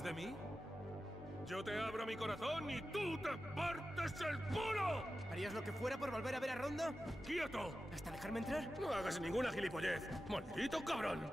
¿Hues de mí? Yo te abro mi corazón y tú te partes el culo. ¿Harías lo que fuera por volver a ver a Ronda? ¡Quieto! ¿Hasta dejarme entrar? No hagas ninguna gilipollez. ¡Maldito cabrón!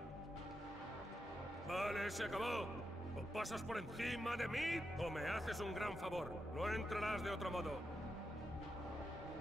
Vale, se acabó. O pasas por encima de mí o me haces un gran favor. No entrarás de otro modo.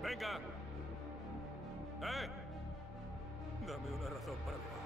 Venga. ¿Eh? Dame una razón para.